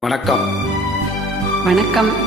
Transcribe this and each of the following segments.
வணக்கம். வணக்கம்.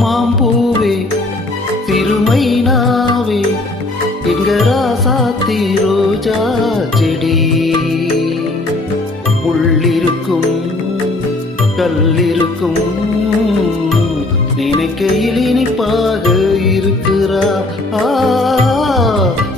மாம்பூவே திருமைனாவே எங்க ராசாத்தி ரோஜா செடி. உள்ளிருக்கும் கல்லிருக்கும் நினைக்கையில் இனிப்பாக இருக்கிறா. ஆ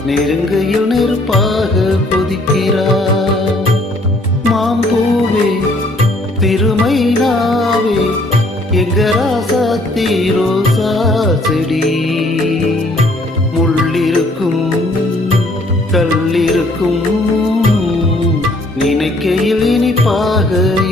நெருங்கையில் நெருப்பாக கொதிக்கிறா. மாம்பூவே திருமைனாவே எங்க ராசாத்தி ரோஜா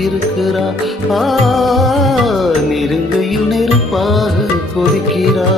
இருக்கிறா ஆ நெருங்கையில் நெருப்பாக கொதிக்கிறா.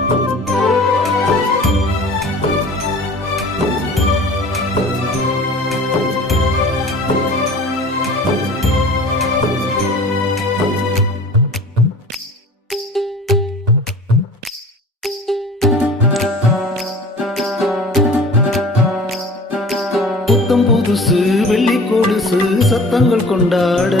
புத்தம் புதுசு வெள்ளி கொலுசு சத்தங்கள் கொண்டாடு.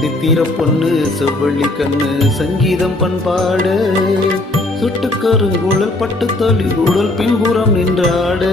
சித்திர பொண்ணு செவ்வள்ளி கண்ணு சங்கீதம் பண்பாடு. சுட்டுக்கரு ஊழல் பட்டு தளி உடல் பின்புறம் நின்றாடு.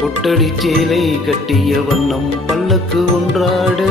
கொட்டடி சேலை கட்டிய வண்ணம் பல்லக்கு ஒன்றாடு.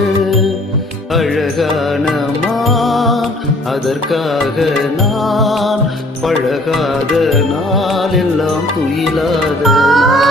அழகான மான் அதற்காக நான் பழகாத நாள் எல்லாம் துயிலாத நான்